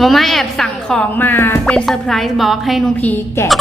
มาม่าแอบสั่งของมาเป็นเซอร์ไพรส์บ็อกให้น้องพีแกะ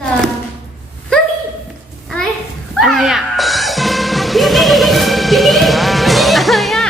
เออเฮ้ยอะไรอะไรอะ อะไรอะ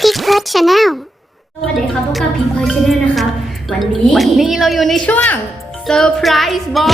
พีคพัทชาแนลสวัสดีครับพบกับพีพอยชแนลนะครับ วันนี้วันนี้เราอยู่ในช่วงเซอร์ไพรส์บ็อ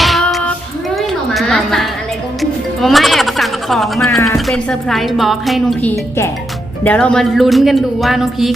ก เฮ้ยหมามาหม่าม้าสั่งอะไรก็ไม่รู้มาม่าแอบสั่งของมาเป็นเซอร์ไพรส์บ็อกให้น้องพีแกะ เดี๋ยวเรามาลุ้นกันดูว่าน้องพี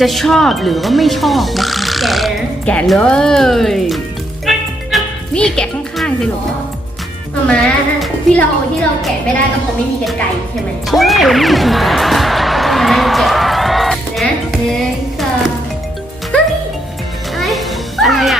จะชอบหรือว่าไม่ชอบนะคะ แกะเลยนะแกะเลย นี่แกะข้างๆสิลูกหมามาที่เราที่เราแกะไม่ได้ก็เพราะไม่มีกรรไกรใช่ไหมใช่นี่คือมาแกะนะหนึ่งสองเฮ้ยอะไรอะไรอะ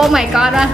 อยู่โอ้ my god อะ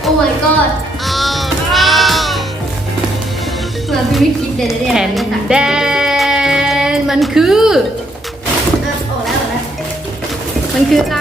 โอ้ my god เหมือนพี่ไม่คิดเลยนะเนี่ยแผ่นเนี่ยสั่งแดน มันคือ อะออกแล้วออกแล้วมันคืออะไร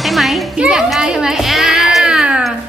ใช่ไหมพี่อยากได้ใช่ไหมอ่า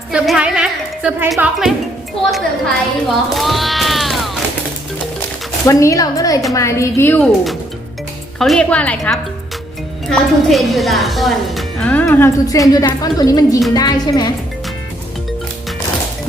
เซอร์ไพรส์ไหมเซอร์ไพรส์บ็อกไหม โคตรเซอร์ไพรส์เหรอวันนี้เราก็เลยจะมารีวิว เขาเรียกว่าอะไรครับ How to train your dragon อ่า How to Train Your Dragon ตัวนี้มันยิงได้ใช่ไหม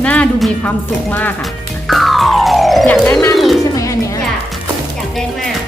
หน้าดูมีความสุขมากค่ะ อยากได้มากเลยใช่ไหมอันเนี้ยอยากอยากได้มาก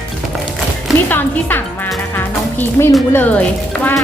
นี่ตอนที่สั่งมานะคะ น้องพีคไม่รู้เลยว่า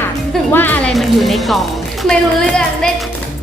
ว่าอะไรมันอยู่ในกล่อง ไม่รู้เรื่องได้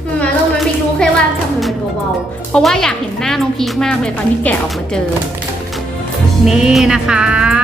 มามาต้องมันไม่รู้แค่ว่าทำมันเป็นเบาเพราะว่าอยากเห็นหน้าน้องพีคมากเลยตอนที่แกะออกมาเจอ นี่นะคะ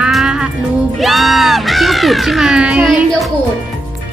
รูปร่างเที่ยวกุดใช่ไหมๆใช่เกี๊ยวกูด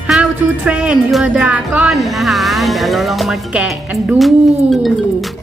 How to Train Your Dragon นะคะ เดี๋ยวเราลองมาแกะกันดู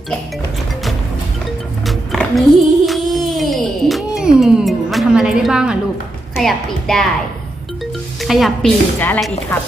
แกะนี่ อืมมันทำอะไรได้บ้างอะลูก ขยับปีกได้ขยับปีกและอะไรอีกครับ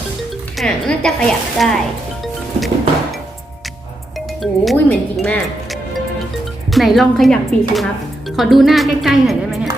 หางน่าจะขยับได้โอ้ยเหมือนจริงมาก ไหนลองขยับปีกสิครับ ขอดูหน้าใกล้ๆหน่อยได้ไหมเนี่ย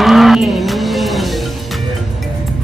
นี่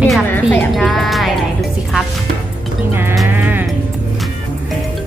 นี่ขยับปีกได้ ไหนดูสิครับ นี่นะ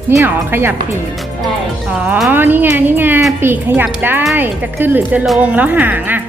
นี่หรอขยับปีกใช่อ๋อ นี่ไง นี่ไง ปีกขยับได้ จะขึ้นหรือจะลง แล้วหางอะ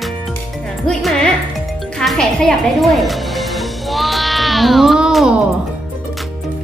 เฮ้ยหมาขาแขนขยับได้ด้วยโอ้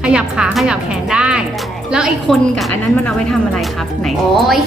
ขยับขาขยับแขนได้ได้ แล้วไอ้คนกับอันนั้นมันเอาไว้ทำอะไรครับ ไหน โอ้ย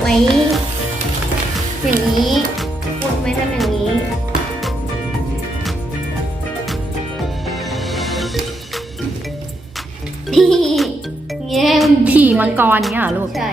ไว้อย่างนี้กดไม่ทำอย่าง เงี้ยมันขี่มังกรเนี้ยเหรอลูก ใช่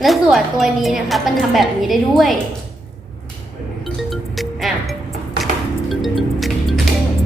แล้วส่วนตัวนี้นะคะมันทำแบบนี้ได้ด้วยอะ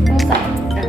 ต้องใส่อะ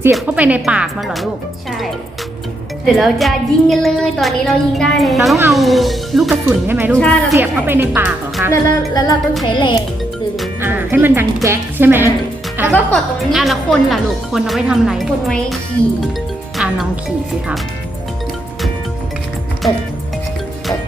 เสียบเข้าไปในปากมันเหรอลูก ใช่ เดี๋ยวเราจะยิงกันเลย ตอนนี้เรายิงได้เลยเราต้องเอาลูกกระสุนใช่ไหมลูก ใช่เราต้อง เสียบเข้าไปในปากเหรอครับแล้วแล้วแล้วเราต้องใช้แรงดึงอ่า ให้มันดังแจ๊กใช่ไหมอะแล้วก็กดตรงนี้อะแล้วคนล่ะลูกคนเอาไว้ทำอะไรคนไว้ขี่อ่าน้องขี่สิครับเปิดเปิด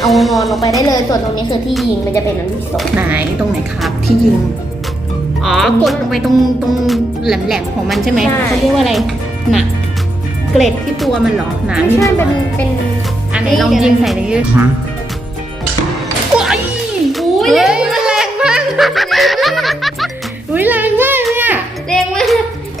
เอานอนลงไปได้เลยส่วนตรงนี้คือที่ยิงมันจะเป็นอันที่สองไหนตรงไหนครับ ที่ยิงอ๋อกดลงไปตรงตรงแหลมๆของมันใช่ไหมเขาเรียกว่าอะไรหนะเกล็ดที่ตัวมันเหรอหนาไม่ที่ใช่ตัวเป็นเป็นอันไหนลองยิงใส่ในยืดโอ้ยอุ้ยเฮ้แรงยมันแรงมาก อุ้ยแรงมากเลยอะแรงมาก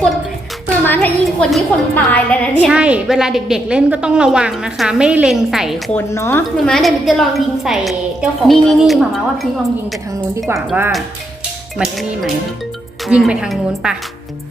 คนมามาถ้ายิงคนนี้คนตายแล้วนะเนี่ยใช่ เวลาเด็กๆเล่นก็ต้องระวังนะคะ ไม่เล็งใส่คนเนาะมามาเดี๋ยวมันจะลองยิงใส่เจ้าของนี่นี่นี่หมามาว่าพี่ลองยิงไปทางนู้นดีกว่าว่า มันได้นี่ไหม ยิงไปทางนู้นปะ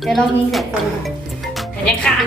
เดี๋ยวลองยิงใส่คนบรรยากาศ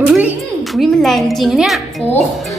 อุ้ยอุ้ยมันแรงจริงๆอะเนี่ยโอ้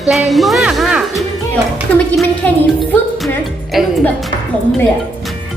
แรงมากอะเดี๋ยวคือเมื่อกี้มันแค่นี้ฟึ๊บนะเออมันแบบล้มเลยอะ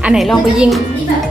อันไหนลองไปยิง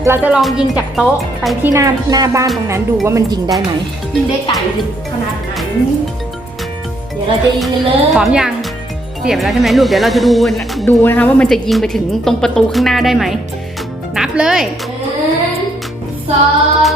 เราจะลองยิงจากโต๊ะไปที่หน้าหน้าบ้านตรงนั้นดูว่ามันยิงได้ไหมยิงได้ไกลถึงขนาดไหน เดี๋ยวเราจะยิงกันเลยพร้อมยังเสียบแล้วใช่ไหมลูก เดี๋ยวเราจะดูดูนะคะว่ามันจะยิงไปถึงตรงประตูข้างหน้าได้ไหม นับเลยหนึ่งสอง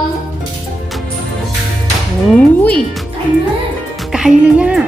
โอ้ยไกลมากไกลเลยอะ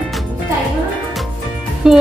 ไกลมากโอ้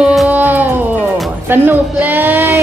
สนุกเลย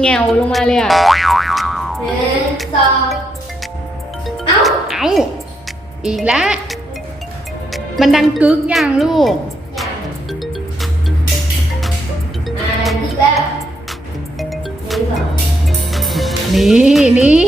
แงวลงมาเลยอะหนึ่งสองเอ้าเอาอีกแล้วมันดังกึกอย่างลูกอย่างอ่าอีกแล้วหนึ่งสองนี่นี่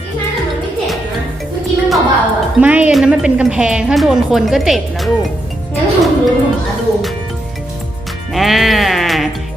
นี่น่าจะมันไม่เจ็บนะเมื่อกี้มันเบาๆอะไม่อันนั้นมันเป็นกำแพงถ้าโดนคนก็เจ็บนะลูกงั้นลองดูหนูมาดู อ่า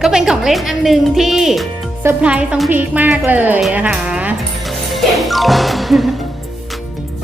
ก็เป็นของเล่นอันหนึ่งที่เซอร์ไพรส์ต้องพีคมากเลยนะคะ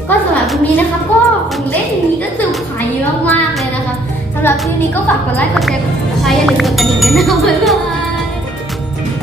ก็สำหรับคลิปนี้นะครับก็ของเล่นนี้ก็สืบขายเยอะมากเลยนะครับสำหรับคลิปนี้ก็ฝากกดไลค์กดแชร์กดซับสไครต์อย่าลืมกดกระดิ่งด้วยนะบ๊ายบาย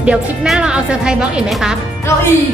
เดี๋ยวคลิปหน้าเราเอาเซอร์ไพรส์บล็อกอีกไหมครับเราอีก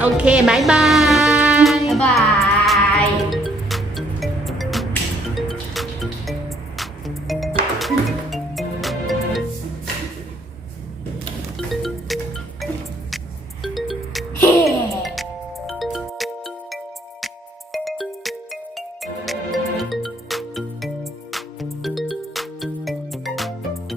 โอเคบายบายบ๊ายบาย